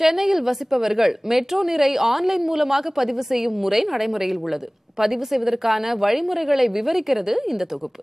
சென்னையில் வசிப்பவர்கள் மெட்ரோ நீரை ஆன்லைன் மூலமாக பதிவு செய்யும் முறை நடைமுறையில் உள்ளது. பதிவு செய்வதற்கான வழிமுறைகளை விவரிக்கிறது இந்த தொகுப்பு.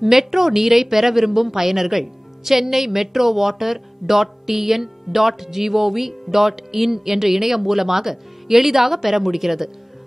மெட்ரோ நீரை பெற விரும்பும் பயனர்கள் Chennai metro water dot TN dot GOV dot in என்ற இணையம் மூலமாக எளிதாக பெற முடிகிறது.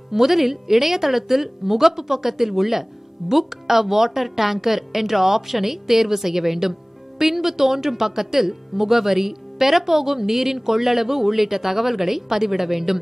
முதலில் இணையதளத்தில் முகப்பு பக்கத்தில் உள்ள புக் அ வாட்டர் டேங்கர் என்ற ஆப்ஷனை தேர்வு செய்ய வேண்டும். பின்பு தோன்றும் பக்கத்தில் முகவரி பெறப்போகும் நீரின் கொள்ளளவு உள்ளிட்ட தகவல்களை பதிவிட வேண்டும்.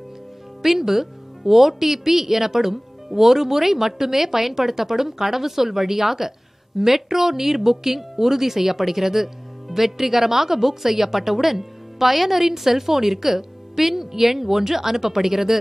பின்பு ஓடிபி எனப்படும் ஒரு முறை மட்டுமே பயன்படுத்தப்படும் கடவுச்சொல் வழியாக மெட்ரோ நீர் புக்கிங் உறுதி செய்யப்படுகிறது. வெற்றிகரமாக புக் செய்யப்பட்டவுடன் பயனரின் செல்போனிற்கு பின் எண் ஒன்று அனுப்பப்படுகிறது.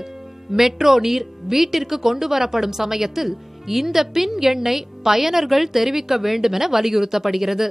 மெட்ரோ நீர் வீட்டிற்கு கொண்டு வரப்படும் சமயத்தில் இந்த பின் எண்ணை பயனர்கள் தெரிவிக்க வேண்டுமென வலியுறுத்தப்படுகிறது.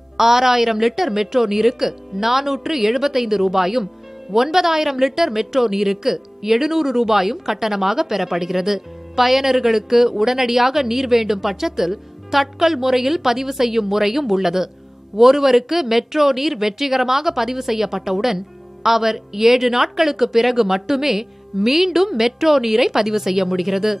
ஆறாயிரம் லிட்டர் மெட்ரோ நீருக்கு நானூற்று எழுபத்தைந்து ரூபாயும் ஒன்பதாயிரம் லிட்டர் மெட்ரோ நீருக்கு எழுநூறு ரூபாயும் கட்டணமாக பெறப்படுகிறது. பயனர்களுக்கு உடனடியாக நீர் வேண்டும் பட்சத்தில் தட்கல் முறையில் பதிவு செய்யும் முறையும் உள்ளது. ஒருவருக்கு மெட்ரோ நீர் வெற்றிகரமாக பதிவு செய்யப்பட்டவுடன் அவர் ஏழு நாட்களுக்கு பிறகு மட்டுமே மீண்டும் மெட்ரோ நீரை பதிவு செய்ய முடிகிறது.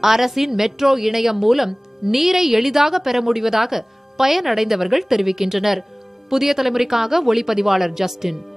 அரசின் மெட்ரோ இணையம் மூலம் நீரை எளிதாக பெற முடிவதாக பயனடைந்தவர்கள் தெரிவிக்கின்றனர். புதிய தலைமுறைக்காக ஒளிப்பதிவாளர் ஜஸ்டின்.